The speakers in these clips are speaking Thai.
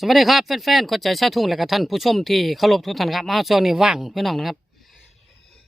สวัสดีครับแฟนๆคนใจชาวทุ่งและก็ท่านผู้ชมที่เคารพทุกท่านครับมาช่วงนี้ว่างพี่น้องนะครับ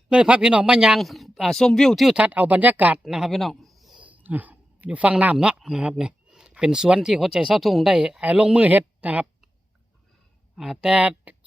เลยพาพี่น้องมายังอ่าชมวิวทิวทัศน์เอาบรรยากาศนะครับพี่น้องอยู่ฝั่งน้ำเนาะนะครับเนี่ยเป็นสวนที่คนใจชาวทุ่งได้ไอ้ลงมือเฮ็ดนะครับแต่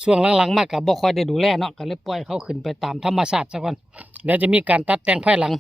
ช่วงหลังๆมากกับบ่ค่อยได้ดูแลเนาะก็เลยปล่อยเขาขึ้นไปตามธรรมชาติซะก่อนเดี๋ยวจะมีการตัดแต่งภายหลัง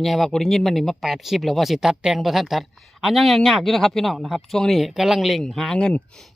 มีไงว่ากูได้ยินมันนี่มาแปดคลิปแล้วว่าสิตัดแต่งประท่านตัดอันยังยังยากอยู่นะครับพี่น้องนะครับ ช่วงนี้กำลังเล็งหาเงิน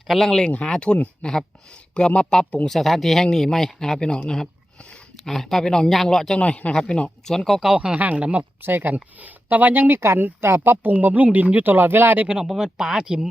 กำลังเล็งหาทุนนะครับ เพื่อมาปรับปรุงสถานที่แห่งนี้ไหมนะครับพี่น้องนะครับอ่าป้าพี่น้องย่างเลาะจังหน่อยนะครับพี่น้องสวนเก่าๆห่างๆนะมาใส่กัน แต่ว่ายังมีการปรับปรุงบำรุงดินอยู่ตลอดเวลาได้พี่น้องเพราะมันป่าถิ่ม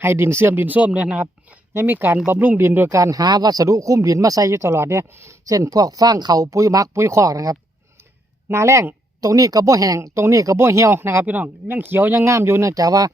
ให้ดินเสื่อมดินส้มเนี่ยนะครับยังมีการบำรุงดินโดยการหาวัสดุคุ้มดินมาใส่อยู่ตลอดเนี่ยเช่นพวกฟางเขาปุ๋ยมักปุ๋ยคอกนะครับนาแรง ตรงนี้กระโบแห้งตรงนี้กระโบเหี่ยวนะครับพี่น้องยังเขียวยังงามอยู่เนื่องจากว่า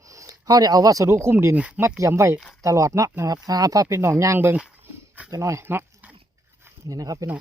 เขาได้เอาวัสดุคุ้มดินมาเตรียมไว้ตลอดเนาะนะครับอาพาพี่น้องย่างเบิงจะน้อยเนาะนี่นะครับพี่น้อง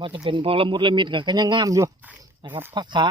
ว่าจะเป็นพวกละมุดละมิดก็ยังงามอยู่นะครับผักขา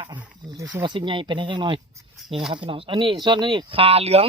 สุวาสิใหญ่เป็นจังหน่อยนี่นะครับพี่น้องอันนี้ส่วนนี้ขาเหลือง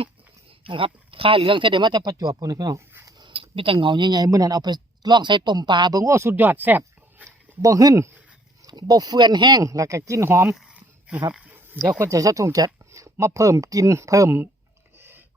นะครับขาเหลืองที่เดี๋ยวมาจะประจวบพวกนี้พี่น้องมีแต่เงาใหญ่ๆเมื่อนั้นเอาไปล่องใส่ต้มปลาเบิ่งโอ้สุดยอดแซ่บบ่หึ่น บเฟือนแห้งแล้วก็กลินหอมนะครับ เดี๋ยวคนจะชัดทุ่งจัดมาเพิ่มกินเพิ่ม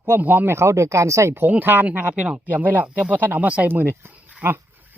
ความหอมให้เขาโดยการใส่ผงทานนะครับพี่น้องเตรียมไว้แล้วเดี๋ยวพอท่านเอามาใส่มือนี่อะ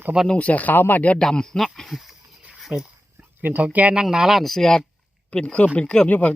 พอวันนุ่งเสือขาวมาเดี๋ยวดำเนาะเป็นเป็นเถาแก่นั่งนาร้านเสือเป็นเครื่อมเป็นเครื่อมอยู่แบบ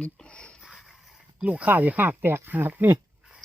ลูกค้าที่หักแตกนะครับนี่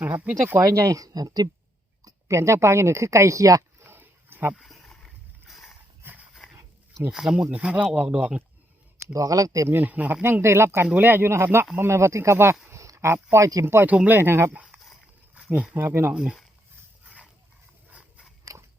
นะครับมิจะก่อยใหญ่ที่เปลี่ยนจากปลาอย่างหนึ่งคือไก่เคียครับ นี่ละมุดนะฮะกำลังออกดอก ดอกกำลังเต็มอยู่นี่นะครับ ยังได้รับการดูแลอยู่นะครับเนาะมันไม่นว่าถึงกับว่าอ่าปล่อยถิ่มปล่อยทุ่มเลยนะครับ นี่นะครับพี่น้องนี่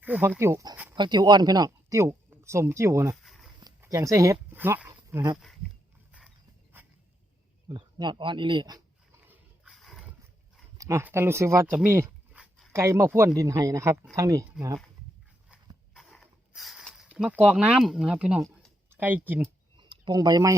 โอ้ผักจิ๋วผักจิ๋วอ่อนพี่น้องจิ๋วสมจิ๋วนะแกงใส่เห็ดเนาะนะครับยอดอ่อนอีหลีอะแต่รู้สึกว่าจะมีไก่มาพ่วนดินให้นะครับทั้งนี้นะครับ มากรอกน้ำนะครับพี่น้องไก่กินปงใบไม้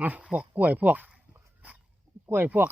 อะพวกกล้วยพวก กล้วยพวก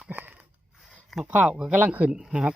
มะพร้าวก็กำลังขึ้นนะครับ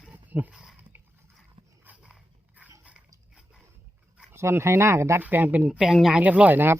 ส่วนให้หน้าก็ดัดแปลงเป็นแปลงใหญ่เรียบร้อยนะครับ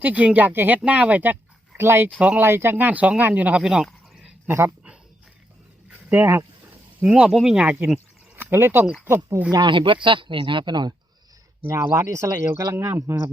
ที่จริงอยากจะเฮ็ดหน้าไว้จักไรสองไรจักงานสองงานอยู่นะครับ พี่น้องนะครับแต่หากงัวบ่มีหญ้ากิน ก็เลยต้องต้องปลูกหญ้าให้เบิดซะนี่นะครับพี่น้อง หญ้าวานอิสราเอลกำลังงามนะครับ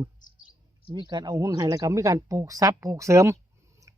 มีการเอาหุ้นให้แล้วก็มีการปลูกซับปลูกเสริม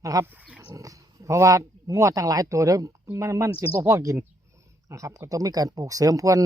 นะครับ เพราะว่างวดตั้งหลายตัวเด้อมันมันสิบ่พอกินนะครับ ก็ต้องมีการปลูกเสริมพวน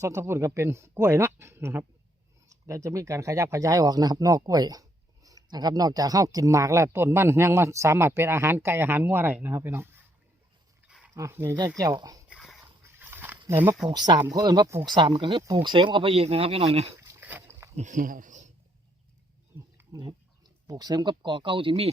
ส้นทะพุนก็เป็นกล้วยเนาะนะครับเดี๋ยวจะมีการขยับขยายออกนะครับ นอกกล้วยนะครับ นอกจากข้าวกินหมากแล้วต้นมันยังมาสามารถเป็นอาหารไก่อาหารงัวได้นะครับพี่น้องอะนี่ยาแก้วไหนมาปลูกสามเขาเอิ้นว่าปลูกสามก็คือปลูกเสริมเข้าไปอีกนะครับพี่น้องเนี่ย ปลูกเสริมกับก่อเก่าที่มี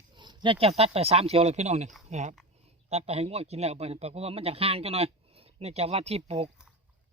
แยกแก้วตัดไปสามเที่ยวเลยพี่น้องเนี่ยนะครับตัดไปให้ง่วกินแล้วไปเพราะว่ามันจะห่างกันหน่อยเนื่องจากว่าที่ปลูก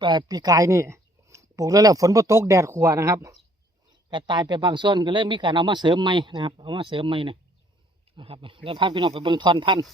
เอ่อปีกายนี่ปลูกแล้วแล้วฝนบ่ตกแดดขัวนะครับก็ตายไปบางส่วนก็เลยมีการเอามาเสริมใหม่นะครับ เอามาเสริมใหม่เนี่ยนะครับ แล้วพาพี่น้องไปเบิ่งท่อนพันธุ์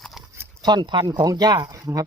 ท่อนพันธุ์ของหญ้านะครับ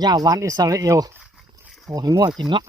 หญ้าหวานอิสราเอลโอ้ให้ง่วกินเนาะ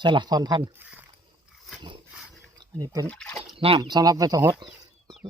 ใช่ละทอนพันธุ์อันนี้เป็นน้ำสำหรับไว้ตองหด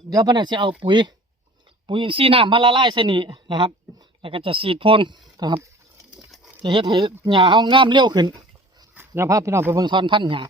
เดี๋ยวพนักจะเอาปุ๋ย ปุ๋ยอินทรีย์น้ำมาละลายใส่นี่นะครับ แล้วก็จะสีดพ่นนะครับ จะเฮ็ดให้หญ้าเอางามเร็วขึ้นเดี๋ยวพาพี่น้องไปเบิ่งทอนพันธุ์หญ้า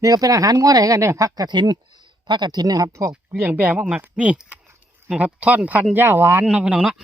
นี่ก็เป็นอาหารง้อไหนกันเนี่ยพักกระถินพักกระถินนะครับ พวกเลี้ยงแบมากๆนี่นะครับ ท่อนพันธุ์หญ้าหวานนะพี่น้องเนาะ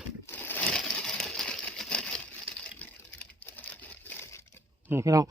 นี่พี่น้อง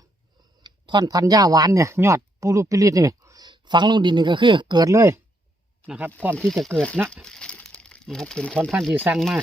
ท่อนพันหญ้าหวานเนี่ยยอดปูรุปิลิตนี่ฝังลงดินนี่ก็คือเกิดเลยนะครับพร้อมที่จะเกิดนะนะครับเป็นท่อนพันธุ์ที่สร้างมา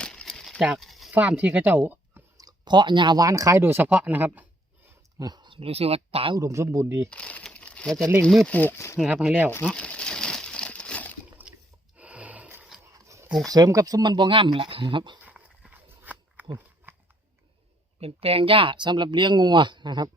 จากฟาร์มที่เขาเจ้า เพาะหญ้าหวานขายโดยเฉพาะนะครับรู้สึกว่าตาอุดมสมบูรณ์ดีแล้วจะเร่งมือปลูกนะครับให้แล้วเนาะปลูกเสริมกับซุ้มมันบองามแหละนะครับ เป็นแปลงหญ้าสำหรับเลี้ยงงัวนะครับ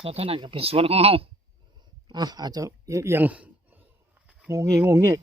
ส่วนท่านั้นก็เป็นสวนของเราอะอาจจะเอียงงงเงี้งงงี้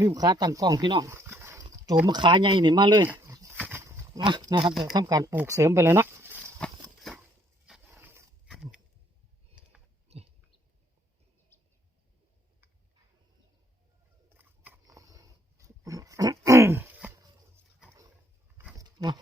รีบขาตั้งกล้องพี่น้องโจมขาใหญ่นี่มาเลยนะนะครับจะทำการปลูกเสริมไปเลยเนาะ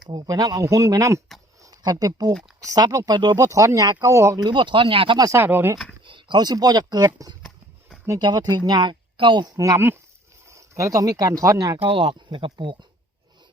ปลูกไปน้ำเอาหุ่นไปน้ำคันไปปลูกซับลงไปโดยบ่ถอนหญ้าเก่าออกหรือบ่ถอนหญ้าธรรมชาติออกนี้เขาสิบ่จะเกิด เนื่องจากว่าถือหญ้าเก่าหงำก็เลยต้องมีการถอนหญ้าเก่าออกแล้วก็ปลูก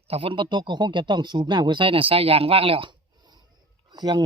ถ้าฝนบ่ตกก็คงจะต้องสูบน้ำไว้ใส่น่ะใส่ยางว่างแล้วเครื่อง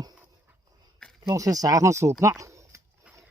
ลงศึกษาเขาสูบเนาะ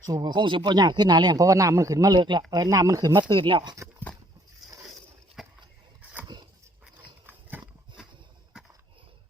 สูบคงสิบ่ยากขึ้นหนาแรงเพราะว่าน้ำมันขึ้นมาเลิกแล้วเออน้ำมันขึ้นมาตื่นแล้ว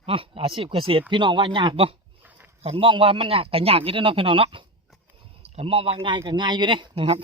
อะอาชีพเกษตรพี่น้องว่ายากบ่ขันมองว่ามันยากก็ยากอยู่ด้อเนาะพี่น้องเนาะขันมองว่าง่ายก็ง่ายอยู่เด้นะครับ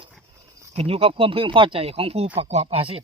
ขึ้นอยู่กับความพึงพอใจของผู้ประกอบอาชีพ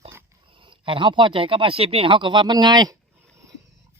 ขันเขาพอใจกับอาชีพนี้เขาก็ว่ามันง่าย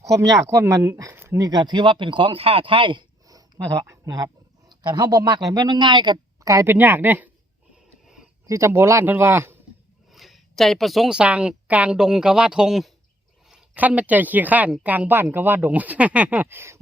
ความยากความมันนี่ก็ถือว่าเป็นของท้าทยมาเถอะนะครับขันเขาบ่มักเลยมันง่ายก็กลายเป็นยากเด้ที่จำโบราณเพิ่นว่า ใจประสงค์สร้างกลางดงก็ว่าทง ขั้นมาใจขี้ข้านกลางบ้านก็ว่าดง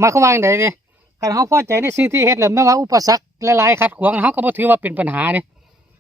มาเขาวาอย่างไรเนี่ยการเขาพอใจในสิ่งที่เฮ็ดแล้วไม่ว่าอุปสรรคหลายๆขัดขวางเขาก็บ่ถือว่าเป็นปัญหาเนี่ย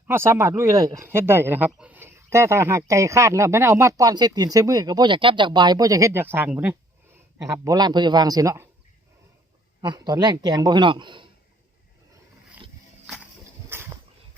เขาสามารถลุยได้เฮ็ดได้นะครับ แต่ถ้าหากใจข้านแล้วไม่ได้เอามาป้อนเสตีนเสมือก็บ่อยากแก็บจากใบายบ่อยากเฮ็ดอยากสั่งหมดนี่นะครับโบราณเพิ่นจะวางสิเนาะอะตอนแรกแกงบ่พี่น้อง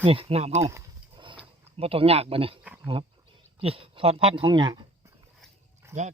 นี่น้ำเฮาบ่ต้องยากบ่เนี่ยครับที่ทอดพันธุ์ของหยาเดี๋ยว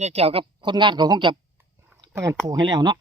ยายแก้วกับคนงานเขาคงจะประกันปลูกให้แล้วเนาะ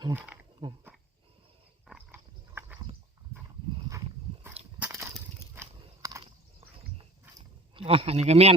อะอันนี้ก็แม่น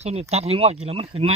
ส่วนนี้ตัดให้งวดกินแล้วมันขึ้นไหม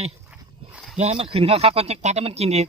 อยายมันขึ้นครับครับก็จะตัดให้มันกินอีก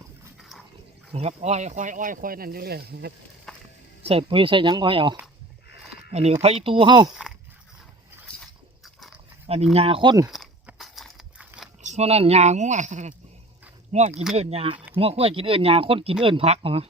นะครับอ้อยอ้อยอ้อยอ้อยนั่นอยู่เลยนะครับใส่ปุ๋ยใส่หยังอ้อยเอาอันนี้ก็ไผ่ตูเฮาอันนี้หญ้าคนส่วนนั้นหญ้างัว งัวกินเอิญหญ้างัวควายกินเอิญหญ้าคนกินเอิญผักเหรอ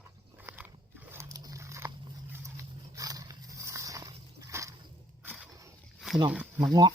พี่น้องมักเงาะ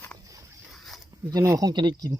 นี่จะน้อยคงจะได้กิน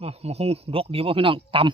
อะมาคงดกดีป่ะพี่น้องตำ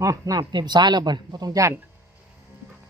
อ๋อน้ำเต็มซ้ายแล้วบ่ไม่ต้องย่าน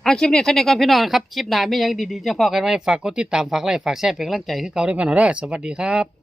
เอาคลิปนี้เท่านี้ก่อนพี่น้องครับ คลิปหน้าไม่ยังดีๆจะพอกันไว้ฝากกดติดตาม ฝากไลค์ฝากแชร์เป็นกำลังใจให้เขาด้วยพี่น้องเด้อสวัสดีครับ